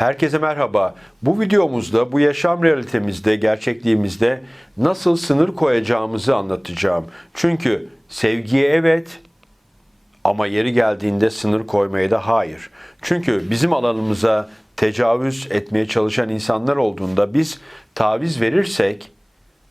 Herkese merhaba. Bu videomuzda bu yaşam realitemizde, gerçekliğimizde nasıl sınır koyacağımızı anlatacağım. Çünkü sevgiye evet ama yeri geldiğinde sınır koymaya da hayır. Çünkü bizim alanımıza tecavüz etmeye çalışan insanlar olduğunda biz taviz verirsek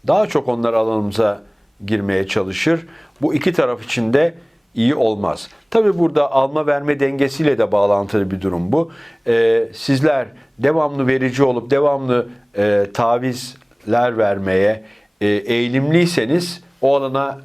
daha çok onlar alanımıza girmeye çalışır. Bu iki taraf için de iyi olmaz. Tabi burada alma verme dengesiyle de bağlantılı bir durum bu. Ee, sizler devamlı verici olup devamlı e, tavizler vermeye e, eğilimliyseniz o alana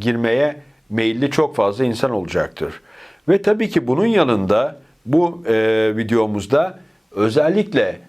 girmeye meyilli çok fazla insan olacaktır. Ve tabii ki bunun yanında bu e, videomuzda özellikle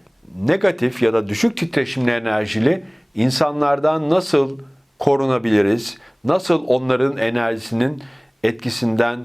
negatif ya da düşük titreşimli enerjili insanlardan nasıl korunabiliriz? Nasıl onların enerjisinin etkisinden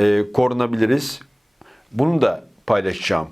e, korunabiliriz? Bunu da paylaşacağım.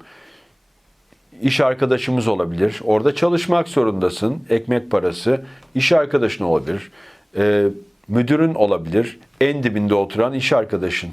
İş arkadaşımız olabilir. Orada çalışmak zorundasın. Ekmek parası. İş arkadaşın olabilir. E, müdürün olabilir. En dibinde oturan iş arkadaşın.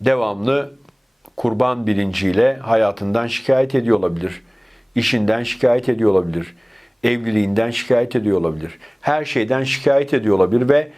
Devamlı kurban bilinciyle hayatından şikayet ediyor olabilir. İşinden şikayet ediyor olabilir. Evliliğinden şikayet ediyor olabilir. Her şeyden şikayet ediyor olabilir ve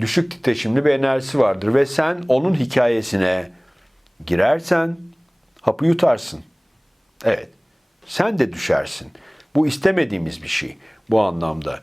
düşük titreşimli bir enerjisi vardır ve sen onun hikayesine girersen hapı yutarsın. Evet. Sen de düşersin. Bu istemediğimiz bir şey bu anlamda.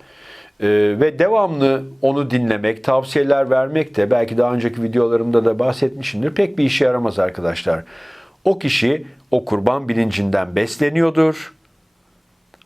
Ee, ve devamlı onu dinlemek, tavsiyeler vermek de belki daha önceki videolarımda da bahsetmişimdir. Pek bir işe yaramaz arkadaşlar. O kişi o kurban bilincinden besleniyordur.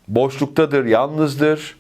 Boşluktadır, yalnızdır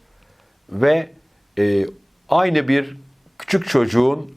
ve e, aynı bir küçük çocuğun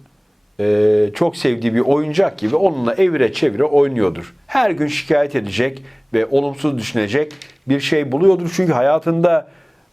e, çok sevdiği bir oyuncak gibi onunla evire çevire oynuyordur. Her gün şikayet edecek ve olumsuz düşünecek bir şey buluyordur. Çünkü hayatında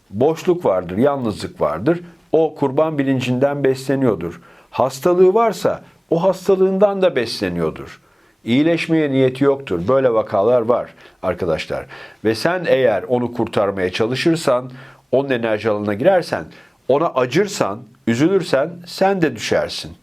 boşluk vardır, yalnızlık vardır. O kurban bilincinden besleniyordur. Hastalığı varsa o hastalığından da besleniyordur. İyileşmeye niyeti yoktur. Böyle vakalar var arkadaşlar. Ve sen eğer onu kurtarmaya çalışırsan, onun enerji alanına girersen, ona acırsan, üzülürsen sen de düşersin.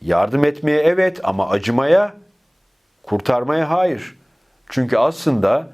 Yardım etmeye evet ama acımaya, kurtarmaya hayır. Çünkü aslında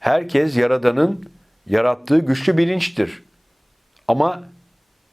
herkes Yaradan'ın yarattığı güçlü bilinçtir. Ama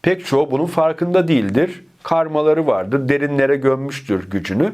pek çoğu bunun farkında değildir. Karmaları vardır, derinlere gömmüştür gücünü.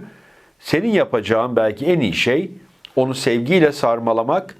Senin yapacağın belki en iyi şey onu sevgiyle sarmalamak,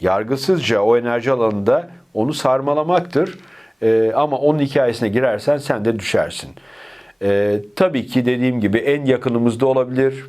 yargısızca o enerji alanında onu sarmalamaktır. Ee, ama onun hikayesine girersen sen de düşersin. Ee, tabii ki dediğim gibi en yakınımızda olabilir.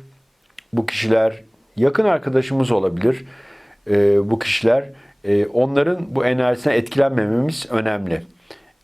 Bu kişiler yakın arkadaşımız olabilir. Ee, bu kişiler e, onların bu enerjisine etkilenmememiz önemli.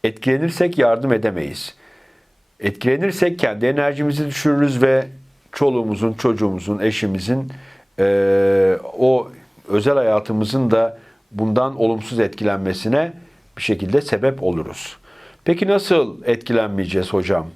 Etkilenirsek yardım edemeyiz. Etkilenirsek kendi enerjimizi düşürürüz ve çoluğumuzun, çocuğumuzun, eşimizin e, o özel hayatımızın da bundan olumsuz etkilenmesine bir şekilde sebep oluruz. Peki nasıl etkilenmeyeceğiz hocam?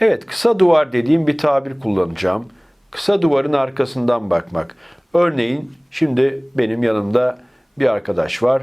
Evet, kısa duvar dediğim bir tabir kullanacağım. Kısa duvarın arkasından bakmak. Örneğin şimdi benim yanımda bir arkadaş var.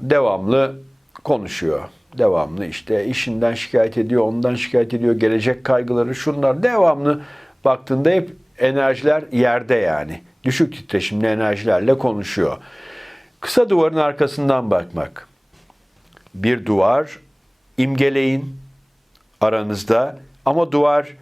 Devamlı konuşuyor. Devamlı işte işinden şikayet ediyor, ondan şikayet ediyor, gelecek kaygıları şunlar devamlı baktığında hep enerjiler yerde yani. Düşük titreşimli enerjilerle konuşuyor. Kısa duvarın arkasından bakmak. Bir duvar imgeleyin aranızda ama duvar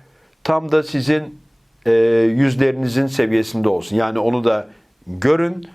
tam da sizin e, yüzlerinizin seviyesinde olsun. Yani onu da görün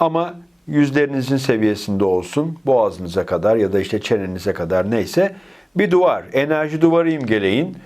ama yüzlerinizin seviyesinde olsun. Boğazınıza kadar ya da işte çenenize kadar neyse bir duvar. Enerji duvarı imgeleyin.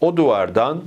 O duvardan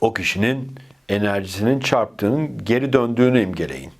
o kişinin enerjisinin çarptığının geri döndüğünü imgeleyin.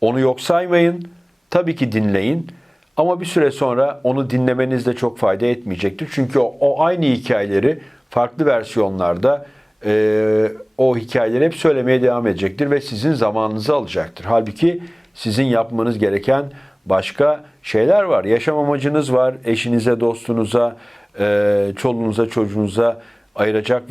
Onu yok saymayın. Tabii ki dinleyin. Ama bir süre sonra onu dinlemeniz de çok fayda etmeyecektir. Çünkü o, o aynı hikayeleri farklı versiyonlarda e, o hikayeleri hep söylemeye devam edecektir ve sizin zamanınızı alacaktır. Halbuki sizin yapmanız gereken başka şeyler var. Yaşam amacınız var. Eşinize, dostunuza, e, çoluğunuza, çocuğunuza ayıracak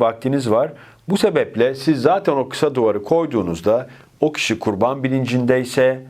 vaktiniz var. Bu sebeple siz zaten o kısa duvarı koyduğunuzda o kişi kurban bilincindeyse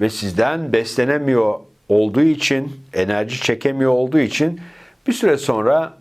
ve sizden beslenemiyor olduğu için, enerji çekemiyor olduğu için bir süre sonra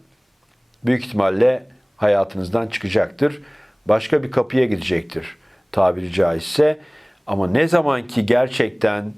büyük ihtimalle hayatınızdan çıkacaktır. Başka bir kapıya gidecektir tabiri caizse. Ama ne zaman ki gerçekten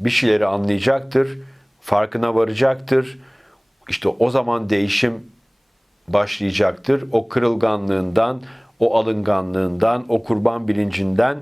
bir şeyleri anlayacaktır, farkına varacaktır. İşte o zaman değişim başlayacaktır. O kırılganlığından, o alınganlığından, o kurban bilincinden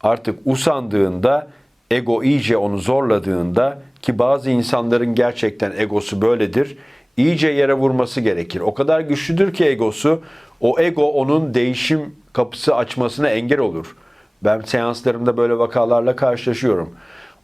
artık usandığında, ego iyice onu zorladığında ki bazı insanların gerçekten egosu böyledir. iyice yere vurması gerekir. O kadar güçlüdür ki egosu, o ego onun değişim kapısı açmasına engel olur. Ben seanslarımda böyle vakalarla karşılaşıyorum.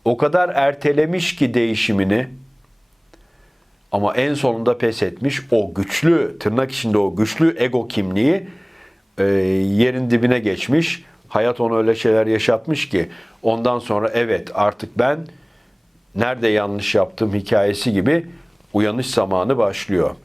O kadar ertelemiş ki değişimini, ama en sonunda pes etmiş o güçlü, tırnak içinde o güçlü ego kimliği e, yerin dibine geçmiş. Hayat ona öyle şeyler yaşatmış ki ondan sonra evet artık ben nerede yanlış yaptım hikayesi gibi uyanış zamanı başlıyor.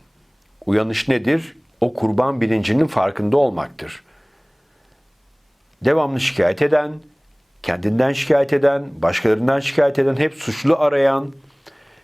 Uyanış nedir? O kurban bilincinin farkında olmaktır. Devamlı şikayet eden, kendinden şikayet eden, başkalarından şikayet eden, hep suçlu arayan,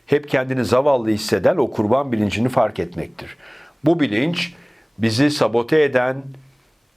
hep kendini zavallı hisseden o kurban bilincini fark etmektir. Bu bilinç bizi sabote eden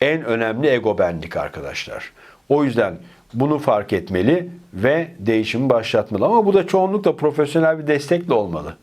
en önemli ego benlik arkadaşlar. O yüzden bunu fark etmeli ve değişimi başlatmalı. Ama bu da çoğunlukla profesyonel bir destekle olmalı.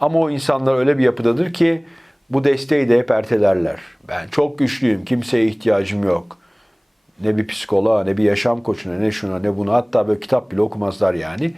Ama o insanlar öyle bir yapıdadır ki bu desteği de hep ertelerler. Ben çok güçlüyüm, kimseye ihtiyacım yok. Ne bir psikoloğa, ne bir yaşam koçuna, ne şuna, ne buna. Hatta böyle kitap bile okumazlar yani.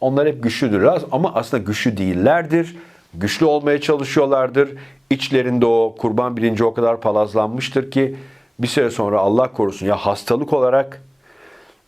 Onlar hep güçlüdürler ama aslında güçlü değillerdir. Güçlü olmaya çalışıyorlardır. İçlerinde o kurban bilinci o kadar palazlanmıştır ki bir süre sonra Allah korusun ya hastalık olarak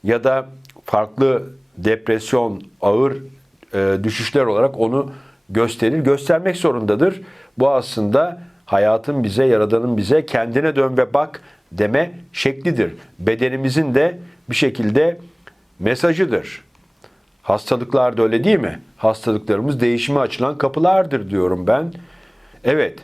ya da farklı depresyon, ağır e, düşüşler olarak onu gösterir, göstermek zorundadır. Bu aslında hayatın bize, yaradanın bize kendine dön ve bak deme şeklidir. Bedenimizin de bir şekilde mesajıdır. Hastalıklar da öyle değil mi? Hastalıklarımız değişime açılan kapılardır diyorum ben. Evet.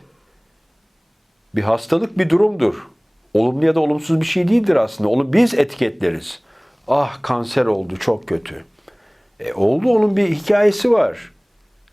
Bir hastalık bir durumdur. Olumlu ya da olumsuz bir şey değildir aslında. Onu biz etiketleriz. Ah kanser oldu çok kötü. E oldu onun bir hikayesi var.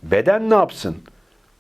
Beden ne yapsın?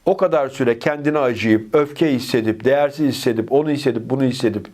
O kadar süre kendini acıyıp, öfke hissedip, değersiz hissedip, onu hissedip, bunu hissedip,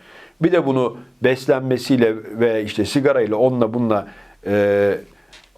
bir de bunu beslenmesiyle ve işte sigarayla, onunla bununla e,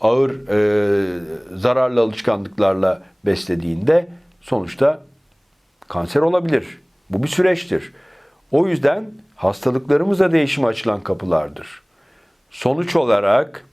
ağır e, zararlı alışkanlıklarla beslediğinde sonuçta kanser olabilir. Bu bir süreçtir. O yüzden hastalıklarımıza değişim açılan kapılardır. Sonuç olarak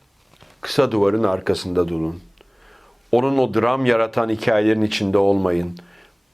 kısa duvarın arkasında durun. Onun o dram yaratan hikayelerin içinde olmayın.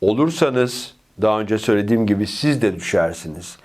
Olursanız daha önce söylediğim gibi siz de düşersiniz.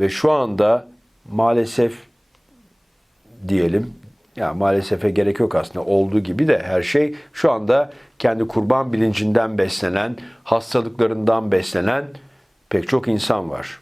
Ve şu anda maalesef diyelim ya maalesef'e gerek yok aslında olduğu gibi de her şey şu anda kendi kurban bilincinden beslenen, hastalıklarından beslenen pek çok insan var.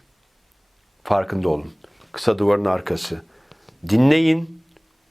Farkında olun. Kısa duvarın arkası. Dinleyin,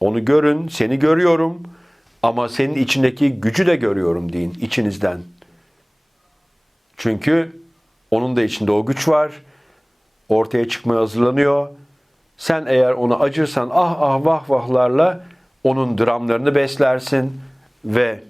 onu görün, seni görüyorum ama senin içindeki gücü de görüyorum deyin içinizden. Çünkü onun da içinde o güç var. Ortaya çıkmaya hazırlanıyor. Sen eğer ona acırsan ah ah vah vahlarla onun dramlarını beslersin ve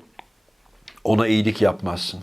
ona iyilik yapmazsın.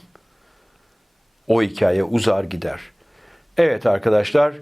O hikaye uzar gider. Evet arkadaşlar,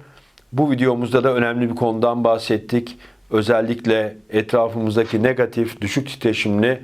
bu videomuzda da önemli bir konudan bahsettik. Özellikle etrafımızdaki negatif, düşük titreşimli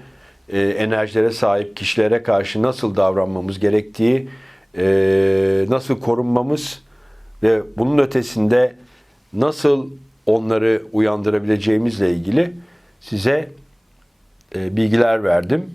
e, enerjilere sahip kişilere karşı nasıl davranmamız gerektiği, e, nasıl korunmamız ve bunun ötesinde nasıl onları uyandırabileceğimizle ilgili size bilgiler verdim.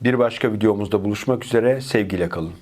Bir başka videomuzda buluşmak üzere. Sevgiyle kalın.